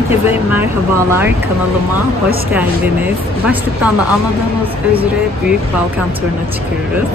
Herkese merhabalar kanalıma hoş geldiniz. Başlıktan da anladığınız üzere Büyük Balkan turuna çıkıyoruz.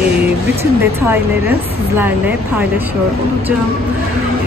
Ee, bütün detayları sizlerle paylaşıyor olacağım.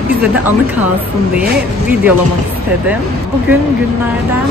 Bize de anı kalsın diye videolamak istedim. Bugün günlerden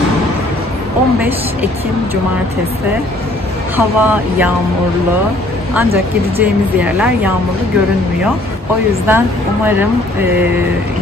15 Ekim Cumartesi. Hava yağmurlu. Ancak gideceğimiz yerler yağmurlu görünmüyor. O yüzden umarım e,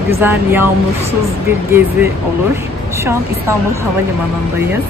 güzel yağmursuz bir gezi olur. Şu an İstanbul Havalimanı'ndayız.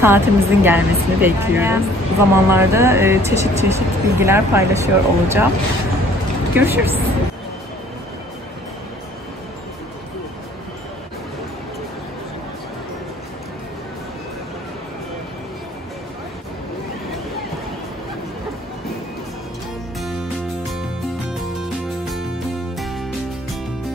Saatimizin gelmesini bekliyoruz. Zamanlarda e, çeşit çeşit bilgiler paylaşıyor olacağım. Görüşürüz.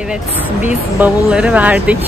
Evet, biz bavulları verdik.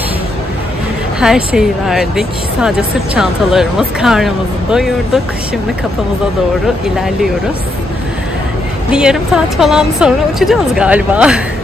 Her şeyi verdik. Sadece sırt çantalarımız, karnımızı doyurduk. Şimdi kapımıza doğru ilerliyoruz. Bir yarım saat falan sonra uçacağız galiba.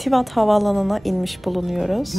Tivat Havaalanı'na inmiş bulunuyoruz.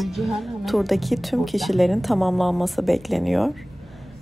Turdaki tüm kişilerin tamamlanması bekleniyor.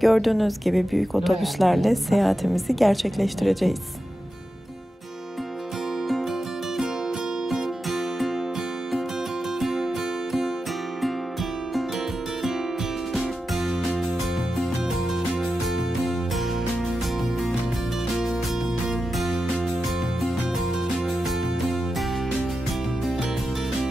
Gördüğünüz gibi büyük otobüslerle seyahatimizi gerçekleştireceğiz.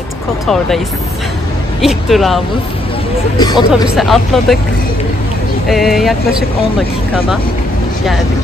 Evet, Kotor'dayız. İlk durağımız. Otobüse atladık. Ee, yaklaşık 10 dakikada geldik.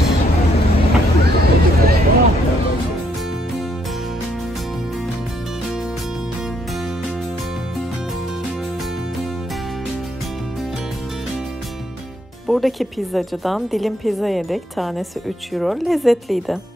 Buradaki pizzacıdan dilim pizza yedik. Tanesi 3 euro. Lezzetliydi.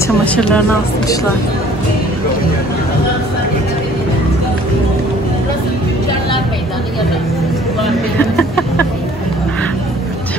Çamaşırlarını asmışlar.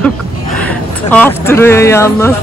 Çok tuhaf duruyor yalnız.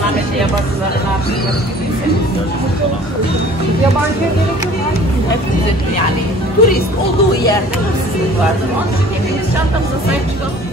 yani turist olduğu yerde hırsızlık vardır. Onun için hepimiz çantamıza sahip çıkalım.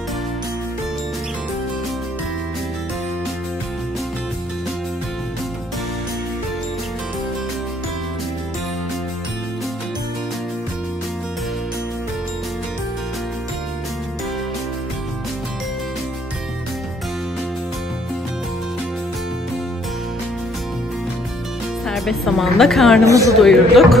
Serbest zamanda karnımızı doyurduk.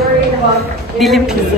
Dilim pizza.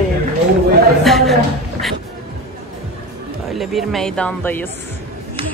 Böyle bir meydandayız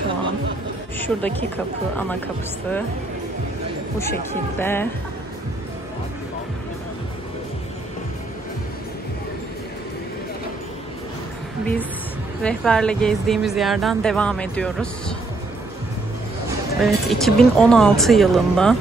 şu an. Şuradaki kapı ana kapısı. Bu şekilde. Biz rehberle gezdiğimiz yerden devam ediyoruz. Evet 2016 yılında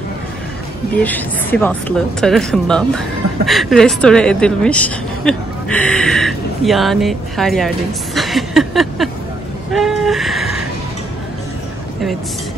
bir Sivaslı tarafından restore edilmiş. yani her yerdeyiz. evet.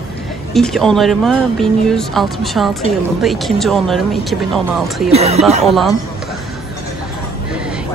İlk onarımı 1166 yılında, ikinci onarımı 2016 yılında olan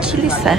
kilise.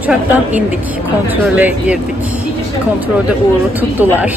Uçaktan indik, kontrole girdik. Kontrolde Uğur'u tuttular.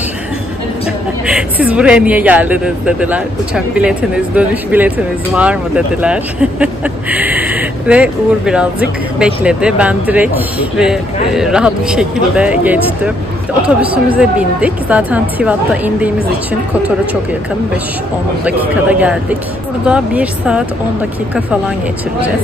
Siz buraya niye geldiniz dediler. Uçak biletiniz, dönüş biletiniz var mı dediler. ve Uğur birazcık bekledi. Ben direkt ve e, rahat bir şekilde geçtim. Otobüsümüze bindik. Zaten Tivat'ta indiğimiz için Kotor'a çok yakın. 5-10 dakikada geldik. Burada 1 saat 10 dakika falan geçireceğiz.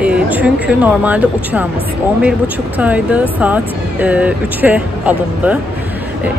E, çünkü normalde uçağımız 11.30'taydı. Saat e, 3'e alındı.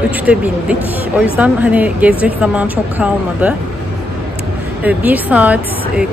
3'te bindik. O yüzden hani gezecek zaman çok kalmadı. Bir saat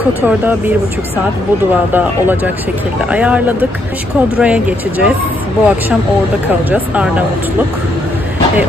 Kotor'da, bir buçuk saat Budva'da olacak şekilde ayarladık. Şkodro'ya geçeceğiz. Bu akşam orada kalacağız. Arnavutluk.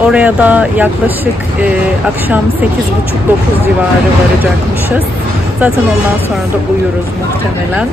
Oraya da yaklaşık akşam 8.30-9 civarı varacakmışız. Zaten ondan sonra da uyuruz muhtemelen.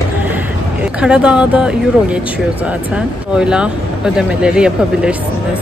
Karadağ'da euro geçiyor zaten. Oyla ödemeleri yapabilirsiniz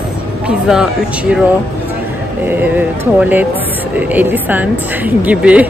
pizza 3 euro, e, tuvalet 50 cent gibi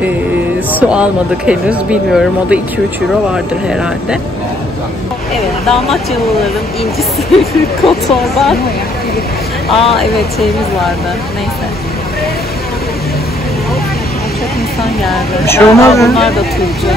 e, su almadık henüz bilmiyorum o da 2-3 euro vardır herhalde. Evet Dalmatyalıların incisi Kotor'dan. Aa evet şeyimiz vardı neyse. İnsan geldi. Bir şey olmaz ya. Bunlar da turcu.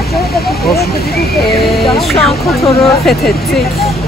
Ee, şu an Kotor'u fethettik.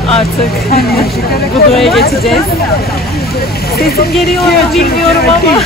Artık Budva'ya geçeceğiz. Sesim geliyor mu bilmiyorum ama.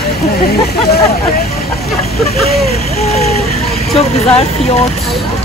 Çok güzel fiyort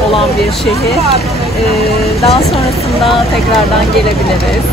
olan bir şehir. Ee, daha sonrasında tekrardan gelebiliriz.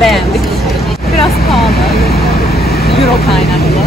Beğendik. Biraz pahalı. Euro kaynaklı.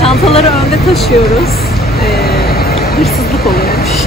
Çantaları önde taşıyoruz. Ee, hırsızlık oluyormuş.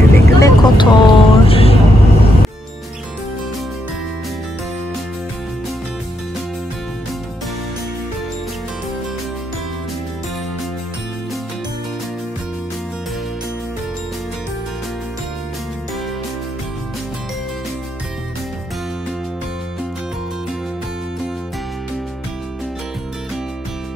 güle güle Kotor.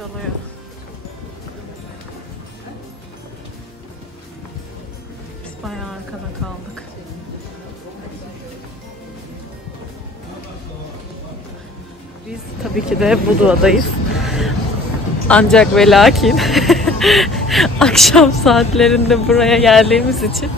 Çalıyor. Biz bayağı arkada kaldık. Biz tabii ki de Budva'dayız. Ancak ve lakin akşam saatlerinde buraya geldiğimiz için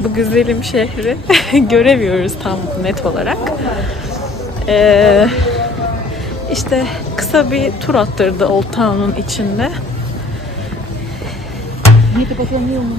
bu güzelim şehri göremiyoruz tam net olarak. Ee, işte kısa bir tur attırdı Old Town'un içinde.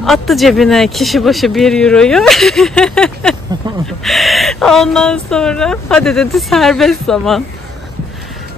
Attı cebine kişi başı 1 euroyu. Ondan sonra hadi dedi serbest zaman.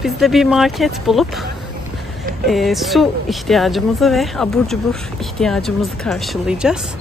Biz de bir market bulup e, su ihtiyacımızı ve abur cubur ihtiyacımızı karşılayacağız.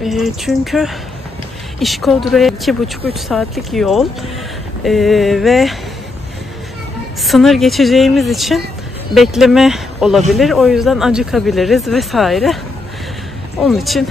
E, çünkü İşkodura'ya 2,5-3 saatlik yol e, ve sınır geçeceğimiz için bekleme olabilir. O yüzden acıkabiliriz vesaire. Onun için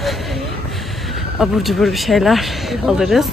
abur cubur bir şeyler alırız.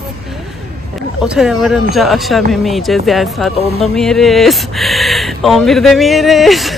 Otele varınca akşam yemeği yiyeceğiz. Yani saat 10'da mı yeriz? 11'de mi yeriz?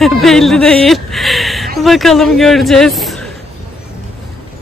Belli değil. Bakalım göreceğiz.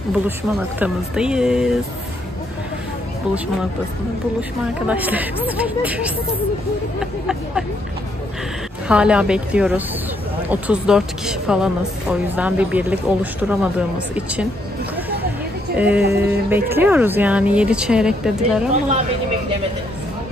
Buluşma noktamızdayız. Buluşma noktasında buluşma arkadaşlarımızı bekliyoruz. Hala bekliyoruz. 34 kişi falanız. O yüzden bir birlik oluşturamadığımız için ee, bekliyoruz yani 7 çeyrek dediler ama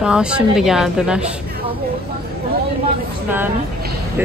daha şimdi geldiler. Yani ee,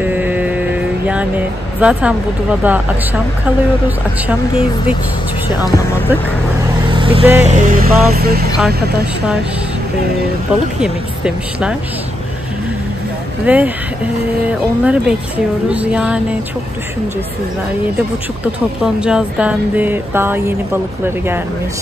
yani zaten Buduva'da akşam kalıyoruz. Akşam gezdik. Hiçbir şey anlamadık. Bir de e, bazı arkadaşlar e, balık yemek istemişler. Ve e, onları bekliyoruz. Yani çok düşüncesizler. Yedi buçukta toplanacağız dendi. Daha yeni balıkları gelmiş.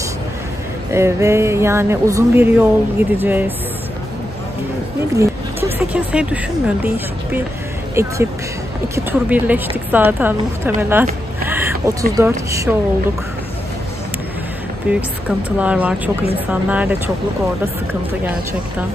E, ve yani uzun bir yol gideceğiz. Ne bileyim. Kimse kimseyi düşünmüyor. Değişik bir ekip. İki tur birleştik zaten muhtemelen. 34 kişi olduk. Büyük sıkıntılar var. Çok insan. Nerede çokluk orada sıkıntı gerçekten.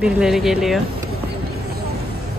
Birileri geliyor.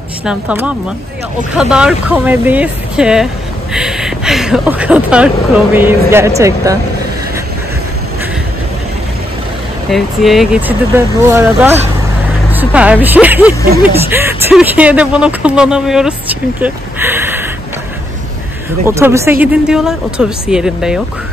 İşlem tamam mı? Ya o kadar komediyiz ki. o kadar komiyiz gerçekten. Evet yaya geçidi de bu arada süper bir şeymiş. Türkiye'de bunu kullanamıyoruz çünkü. Otobüse gidin diyorlar. Otobüs yerinde yok.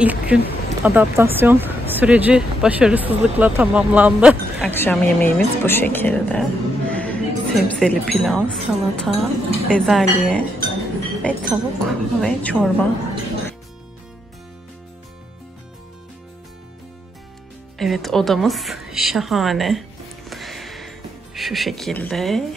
İlk gün adaptasyon süreci başarısızlıkla tamamlandı. Akşam yemeğimiz bu şekilde sebzeli pilav, salata, bezelye ve tavuk ve çorba. Evet odamız şahane. Şu şekilde.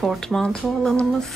Portmanto alanımız,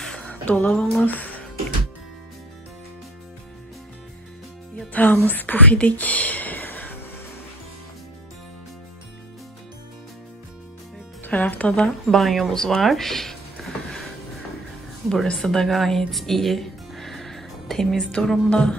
dolabımız. Yatağımız pufidik. Bu tarafta da banyomuz var. Burası da gayet iyi. Temiz durumda.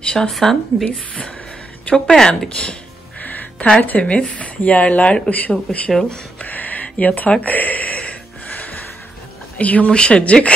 Şahsen biz çok beğendik. Tertemiz yerler ışıl ışıl. Yatak yumuşacık.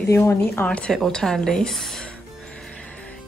Lioni Arte Otel'deyiz.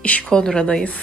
İşkodra'dayız.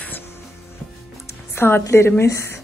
Saatlerimiz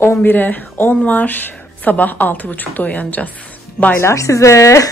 11'e 10 var. Sabah 6.30'da uyanacağız. Baylar size.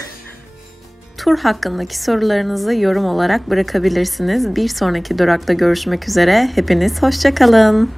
Tur hakkındaki sorularınızı yorum olarak bırakabilirsiniz. Bir sonraki durakta görüşmek üzere. Hepiniz hoşçakalın.